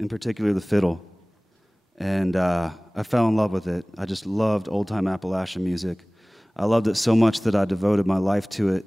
in particular the fiddle. And uh, I fell in love with it. I just loved old time Appalachian music. I loved it so much that I devoted my life to it.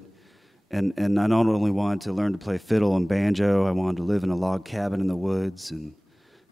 And, and I not only wanted to learn to play fiddle and banjo, I wanted to live in a log cabin in the woods and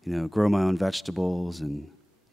you know, grow my own vegetables and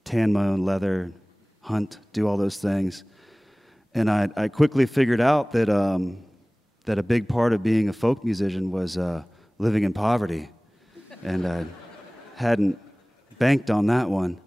tan my own leather, hunt, do all those things. And I, I quickly figured out that, um, that a big part of being a folk musician was uh, living in poverty. And I hadn't banked on that one.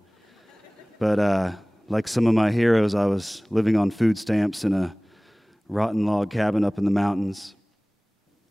But uh, like some of my heroes, I was living on food stamps in a rotten log cabin up in the mountains.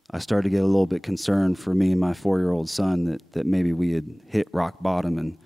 I started to get a little bit concerned for me and my four year old son that, that maybe we had hit rock bottom and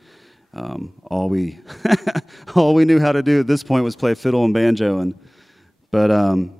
um, all, we all we knew how to do at this point was play fiddle and banjo. And, but um,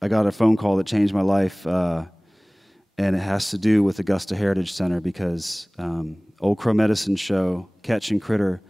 I got a phone call that changed my life, uh, and it has to do with Augusta Heritage Center because um, Old Crow Medicine Show, Ketch and Critter,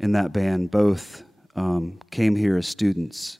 in that band both um, came here as students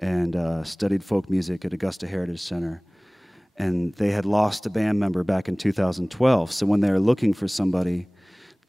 and uh, studied folk music at Augusta Heritage Center. And they had lost a band member back in 2012. So when they were looking for somebody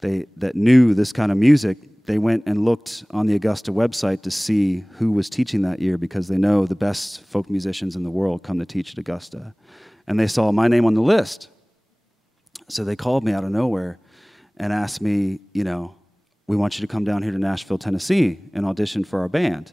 they, that knew this kind of music, they went and looked on the Augusta website to see who was teaching that year because they know the best folk musicians in the world come to teach at Augusta. And they saw my name on the list. So they called me out of nowhere and asked me, you know, we want you to come down here to Nashville, Tennessee and audition for our band.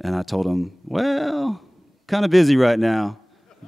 And I told them, well, kind of busy right now,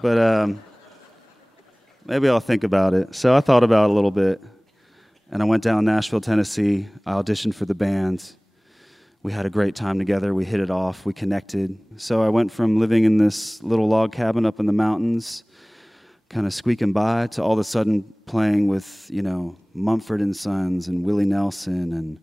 but um, maybe I'll think about it. So I thought about it a little bit. And I went down to Nashville, Tennessee. I auditioned for the band. We had a great time together. We hit it off. We connected. So I went from living in this little log cabin up in the mountains, kind of squeaking by, to all of a sudden playing with, you know, Mumford and Sons and Willie Nelson and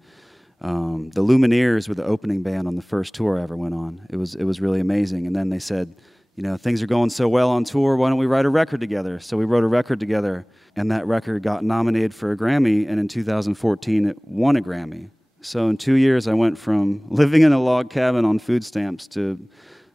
um, the Lumineers were the opening band on the first tour I ever went on. It was it was really amazing. And then they said, you know, things are going so well on tour. Why don't we write a record together? So we wrote a record together, and that record got nominated for a Grammy. And in 2014, it won a Grammy. So in two years, I went from living in a log cabin on food stamps to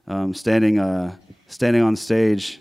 um, standing uh, standing on stage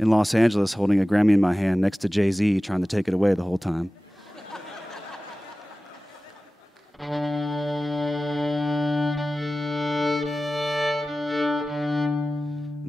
in Los Angeles holding a Grammy in my hand next to Jay Z, trying to take it away the whole time.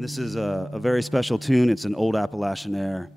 This is a, a very special tune. It's an old Appalachian air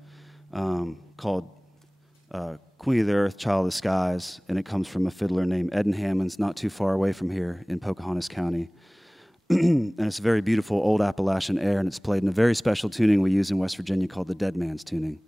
um, called uh, Queen of the Earth, Child of the Skies, and it comes from a fiddler named Edden Hammons, not too far away from here in Pocahontas County. and it's a very beautiful old Appalachian air, and it's played in a very special tuning we use in West Virginia called the Dead Man's tuning.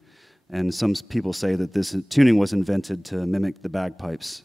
And some people say that this tuning was invented to mimic the bagpipes.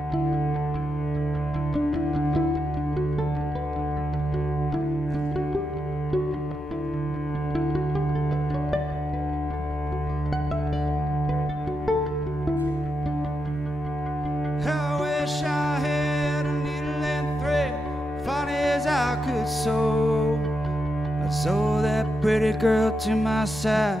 I sat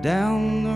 down the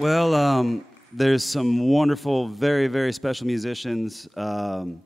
Well, um, there's some wonderful, very, very special musicians um,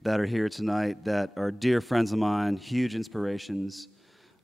that are here tonight that are dear friends of mine, huge inspirations.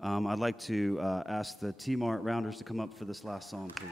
Um, I'd like to uh, ask the T Mart Rounders to come up for this last song, please.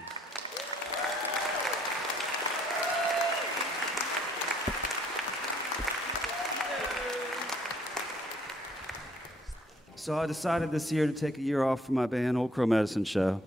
So I decided this year to take a year off from my band, Old Crow Medicine Show,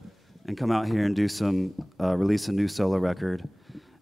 and come out here and do some, uh, release a new solo record.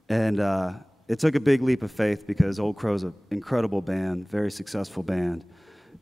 And uh, it took a big leap of faith because Old Crow's an incredible band, very successful band.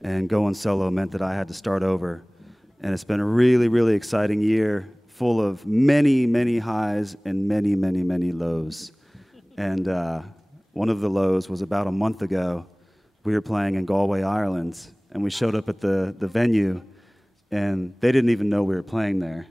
And going solo meant that I had to start over. And it's been a really, really exciting year, full of many, many highs and many, many, many lows. And uh, one of the lows was about a month ago. We were playing in Galway, Ireland, and we showed up at the, the venue, and they didn't even know we were playing there.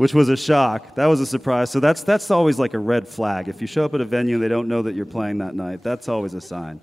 Which was a shock. That was a surprise. So that's, that's always like a red flag. If you show up at a venue and they don't know that you're playing that night, that's always a sign.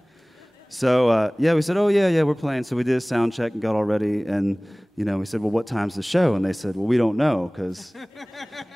So uh, yeah, we said, oh yeah, yeah, we're playing. So we did a sound check and got all ready, and you know, we said, well, what time's the show? And they said, well, we don't know because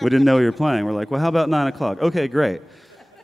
we didn't know you were playing. We're like, well, how about nine o'clock? Okay, great.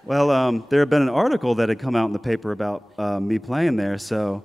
Well, um, there had been an article that had come out in the paper about uh, me playing there, so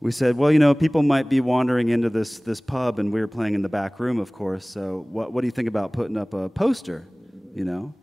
we said, well, you know, people might be wandering into this this pub, and we were playing in the back room, of course. So what what do you think about putting up a poster? You know,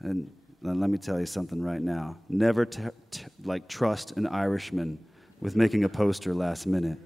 and and let me tell you something right now. Never like trust an Irishman with making a poster last minute.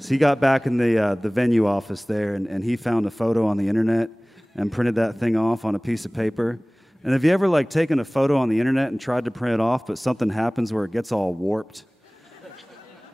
So he got back in the, uh, the venue office there and, and he found a photo on the internet and printed that thing off on a piece of paper. And have you ever like taken a photo on the internet and tried to print it off, but something happens where it gets all warped?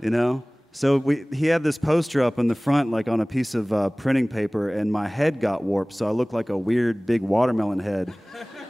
You know? So we, he had this poster up in the front, like on a piece of uh, printing paper, and my head got warped, so I looked like a weird big watermelon head,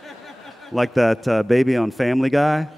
like that uh, baby on Family Guy.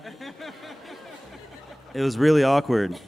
It was really awkward.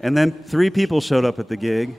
And then three people showed up at the gig,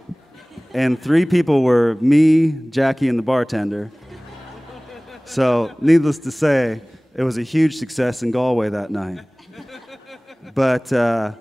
and three people were me, Jackie, and the bartender. So, needless to say, it was a huge success in Galway that night. But uh,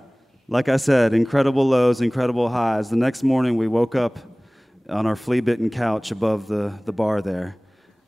like I said, incredible lows, incredible highs. The next morning, we woke up on our flea bitten couch above the, the bar there,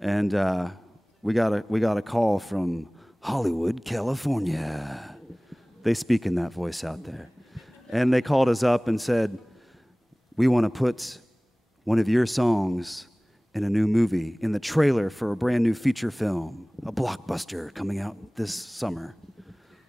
and uh, we, got a, we got a call from Hollywood, California. They speak in that voice out there. And they called us up and said, We want to put one of your songs in a new movie, in the trailer for a brand new feature film, a blockbuster coming out this summer.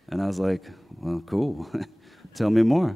And I was like, Well, cool. Tell me more.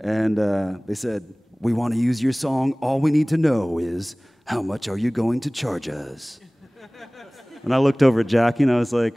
And uh, they said, We want to use your song. All we need to know is how much are you going to charge us? And I looked over at Jackie and I was like,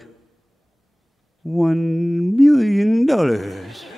One million dollars.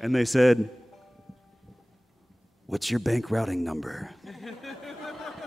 And they said, What's your bank routing number?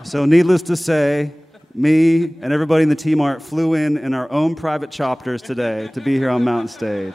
so, needless to say, me and everybody in the T Mart flew in in our own private chopters today to be here on Mountain Stage.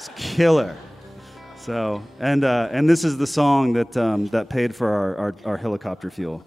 It's killer. So, and, uh, and this is the song that, um, that paid for our, our, our helicopter fuel.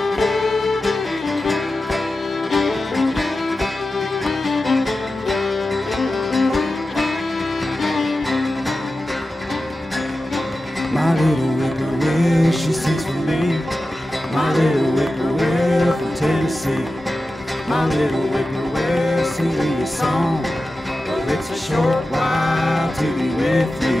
My little whippoorwill, sing me a song. Well, it's a short while to be with you,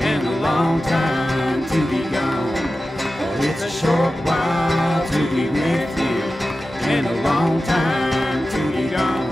and a long time to be gone. Well, it's a short while to be with you, and a long time to be gone.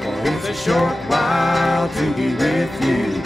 Well, it's a short while to be with you,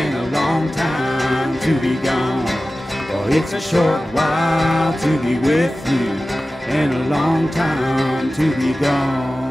and a long time to be gone. For it's a short while to be with you, and a long time to be gone.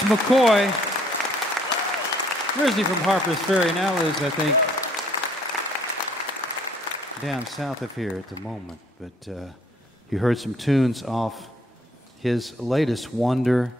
Chance McCoy. He from Harper's Ferry? Now lives, I think, down south of here at the moment. But uh, you heard some tunes off his latest Wander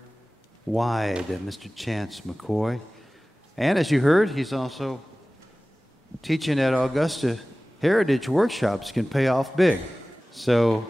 Wide, uh, Mr. Chance McCoy. And as you heard, he's also teaching at Augusta Heritage Workshops can pay off big. So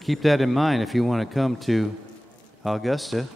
keep that in mind if you want to come to Augusta.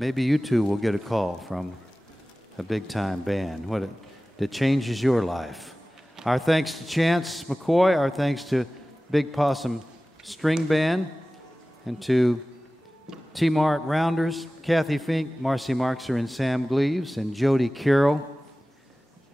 Maybe you too will get a call from a big time band what it, that changes your life. Our thanks to Chance McCoy, our thanks to Big Possum String Band, and to T Mart Rounders, Cathy Fink, Marcy Marxer, and Sam Gleaves, and Jody Carroll.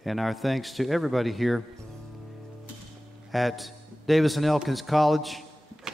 And our thanks to everybody here at Davis and Elkins College,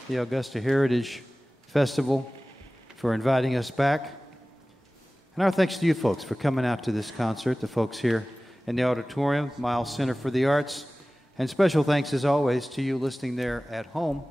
the Augusta Heritage Festival, for inviting us back. And our thanks to you folks for coming out to this concert, the folks here in the auditorium, Myles Center for the Arts. And special thanks, as always, to you listening there at home,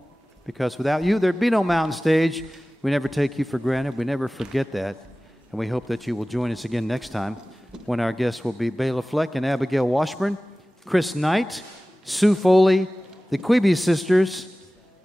because without you, there'd be no mountain stage. We never take you for granted. We never forget that. And we hope that you will join us again next time when our guests will be Bela Fleck and Abigail Washburn, Chris Knight, Sue Foley, the Quebe sisters,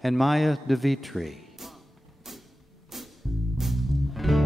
and Maya de Vitry.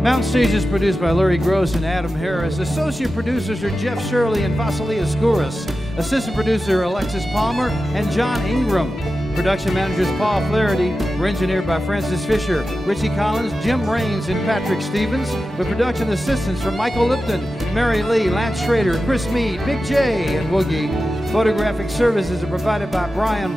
Mountain Stage is produced by Larry Groce and Adam Harris. Associate producers are Jeff Shirley and Vasily Skouras. Assistant producer Alexis Palmer and John Ingram. Production managers Paul Flaherty. We're engineered by Francis Fisher, Richie Collins, Jim Raines, and Patrick Stevens. With production assistance from Michael Lipton, Mary Lee, Lance Schrader, Chris Mead, Big J, and Woogie. Photographic services are provided by Brian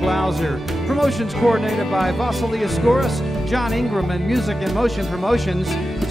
Blauser. Promotions coordinated by Vasily Skouras, John Ingram, and Music and Motion Promotions.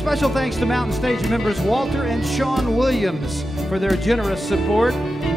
Special thanks to Mountain Stage members Walter and Sean Williams for their generous support.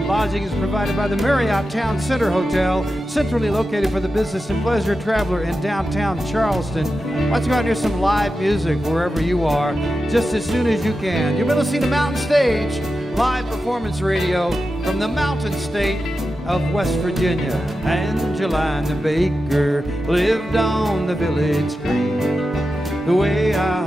Lodging is provided by the Marriott Town Center Hotel, centrally located for the business and pleasure traveler in downtown Charleston. Let's go out and hear some live music wherever you are, just as soon as you can. You've been listening to Mountain Stage, live performance radio from the Mountain State of West Virginia. Angelina Baker lived on the village green. The way I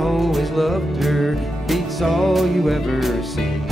always loved her beats all you ever see.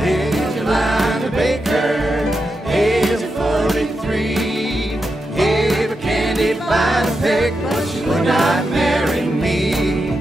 Angelina Baker, age of 43. Gave her candy by the peck, but she would not marry me.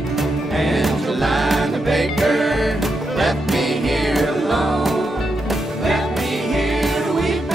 Angelina Baker left me here alone. Left me here to weep.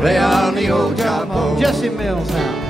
Play on the old. Jesse Milnes now.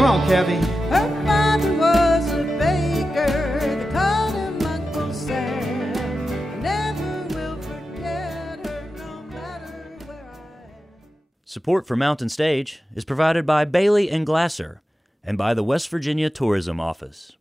Come on, Cathy. Her father was a baker. They called him Uncle Sam. Never will forget her, no matter where I am. Support for Mountain Stage is provided by Bailey and Glasser and by the West Virginia Tourism Office.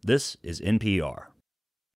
This is NPR.